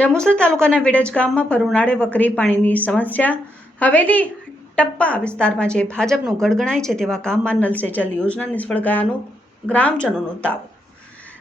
જંબુસર તાલુકાના વિડજ ગામમાં ઉનાળે વકરી પાણીની સમસ્યા. હવેલી ટપ્પા વિસ્તારમાં જે ભાજપનું ગડગણાય છે તેવા ગામમાં નલ સે યોજના નિષ્ફળ ગયાનો ગ્રામજનોનો દાવો.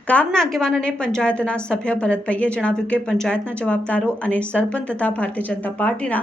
ગામના આગેવાન અને પંચાયતના સભ્ય ભરતભાઈએ જણાવ્યું કે પંચાયતના જવાબદારો અને સરપંચ તથા ભારતીય જનતા પાર્ટીના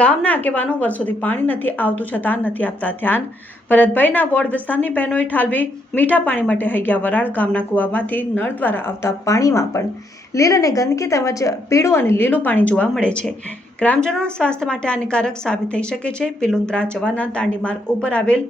ગામના આગેવાનો વર્ષોથી પાણી નથી આવતું છતાં નથી આપતા ધ્યાન. ભરતભાઈના વોર્ડ વિસ્તારની બહેનોએ ઠાલવી, મીઠા પાણી માટે હૈયા વરાળ ગામના કૂવામાંથી નળ દ્વારા આવતા પાણીમાં પણ લીલ અને ગંદકી તેમજ પીળું અને લીલું પાણી જોવા મળે છે. ગ્રામજનોના સ્વાસ્થ્ય માટે હાનિકારક સાબિત થઈ શકે છે. પિલુંદ્રા જવાના દાંડી માર્ગ ઉપર આવેલ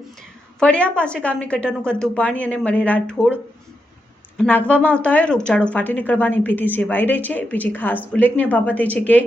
ફળિયા પાસે ગામની ગટરનું ગંદુ પાણી અને મળેલા ઢોળ નાખવામાં આવતા હોય, રોગચાળો ફાટી નીકળવાની ભીતિ સેવાઈ રહી છે. બીજી ખાસ ઉલ્લેખનીય બાબત એ છે કે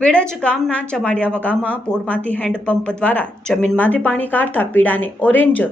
વેડજ ગામના ચમાડિયા વગામાં પોરમાંથી હેન્ડપંપ દ્વારા જમીનમાંથી પાણી કાઢતા પીળાને ઓરેન્જ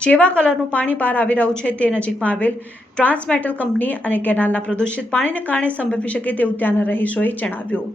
જેવા કલરનું પાણી બહાર આવી રહ્યું છે. તે નજીકમાં આવેલ ટ્રાન્સમેટલ કંપની અને કેનાલના પ્રદૂષિત પાણીને કારણે સંભવી શકે તેવું ત્યાંના રહીશોએ જણાવ્યું.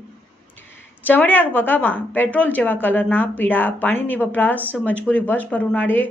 ચમડિયા વગામાં પેટ્રોલ જેવા કલરના પીળા પાણીની વપરાશ મજબૂરી વર્ષ ભર ઉનાળે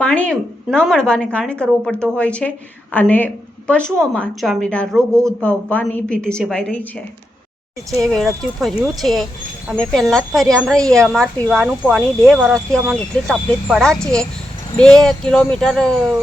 પાણી ન મળવાને કારણે કરવો પડતો હોય છે અને પશુઓમાં ચામડીના રોગો ઉદ્ભવવાની ભીતિ સેવાઈ રહી છે. જે વેળચ્યું ફર્યું છે, અમે પહેલાં જ ફર્યામાં રહીએ. અમારે પીવાનું પાણી બે વર્ષથી અમને એટલી તકલીફ પડે છે. બે કિલોમીટર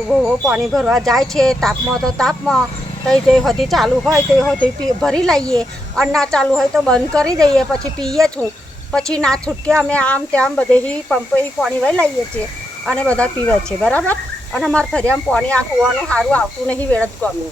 ઘોઘો પાણી ભરવા જાય છે. તાપમાં તો તાપમાં. તો જે હજી ચાલુ હોય તે હજી ભરી લઈએ. અને ના ચાલુ હોય તો બંધ કરી દઈએ. પછી પીએ છું. પછી ના છૂટકે અમે આમ તેમ બધેથી પંપેથી પાણી વહી લઈએ છીએ. અને બધા પીવે છે બરાબર? અને અમારે ફરિયામાં પાણી આ કૂવાનું સારું આવતું નહીં વેળત ગમ્યું.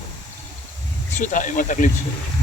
શું થાય? એમાં તકલીફ છે?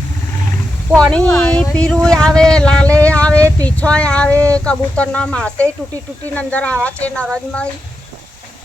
પાણી પીરું આવે લાલે આવે પીછોય આવે કબૂતરના માસે તૂટી તૂટીને અંદર આવા છે નરજમય.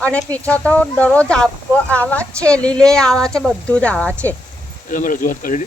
અને પીછો તો દરરોજ આવ- આવા છે લીલે આવા છે બધું જ આવા છે. રજૂઆત કરેલી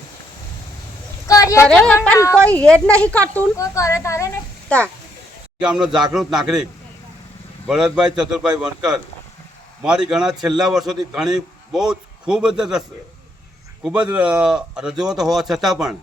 કરે પણ કોઈ એ જ નહીં કરતું તા. ગામનો જાગૃત નાગરિક. ભરતભાઈ ચતુરભાઈ વણકર, મારી ઘણા છેલ્લા વર્ષોથી ઘણી બહુ જ ખૂબ જ રસ, ખૂબ જ રજૂઆત હોવા છતાં પણ,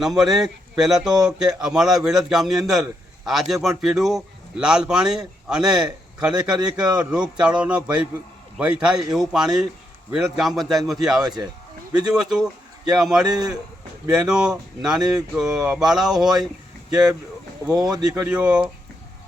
નંબર એક, પહેલાં તો કે અમારા વેડજ ગામની અંદર આજે પણ પીળું લાલ પાણી અને ખરેખર એક રોગચાળોનો ભય ભય થાય એવું પાણી વેડજ ગ્રામ પંચાયતમાંથી આવે છે. બીજી વસ્તુ કે અમારી બહેનો, નાની બાળાઓ હોય કે વહુ દીકરીઓ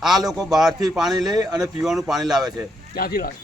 આ લોકો બહારથી પાણી લે અને પીવાનું પાણી લાવે છે. ક્યાંથી લાવે?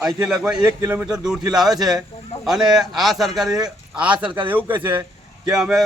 અહીંથી લગભગ એક કિલોમીટર દૂરથી લાવે છે. અને આ સરકારે આ સરકાર એવું કહે છે કે અમે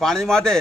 પાણી માટે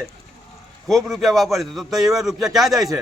ખૂબ રૂપિયા વાપરે છે તો તો એવા રૂપિયા ક્યાં જાય છે?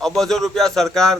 અબજો રૂપિયા સરકાર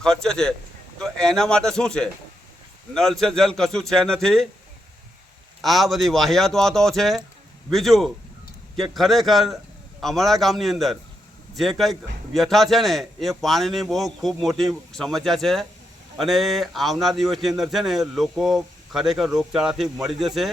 ખર્ચે છે તો એના માટે શું છે? નળ છે જલ કશું છે નથી. આ બધી વાહિયાત વાતો છે. બીજું કે ખરેખર અમારા ગામની અંદર જે કંઈક વ્યથા છે ને એ પાણીની બહુ ખૂબ મોટી સમસ્યા છે અને આવનાર દિવસની અંદર છે ને લોકો ખરેખર રોગચાળાથી મળી જશે.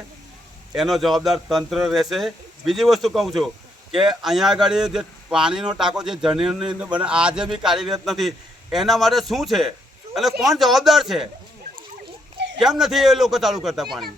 એનો જવાબદાર તંત્ર રહેશે. બીજી વસ્તુ કહું છું કે અહીંયા આગળ જે પાણીનો ટાંકો જે જમીનની અંદર બને આજે બી કાર્યરત નથી એના માટે શું છે? અને કોણ જવાબદાર છે? કેમ નથી એ લોકો ચાલુ કરતા પાણી?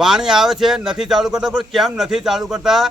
પાણી આવે છે નથી ચાલુ કરતા પણ કેમ નથી ચાલુ કરતા?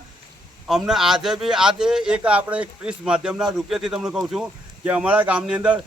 અમને આજે બી આજે એક આપણે એક પ્રિસ માધ્યમના રૂપિયાથી તમને કહું છું કે અમારા ગામની અંદર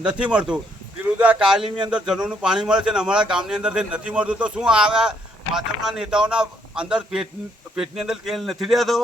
નથી મળતું. પિરુદા કાલીની અંદર જનોનું પાણી મળે છે ને અમારા ગામની અંદરથી નથી મળતું. તો શું આવા ભાજપના નેતાઓના અંદર પેટ, પેટની અંદર તેલ નથી રહેતો?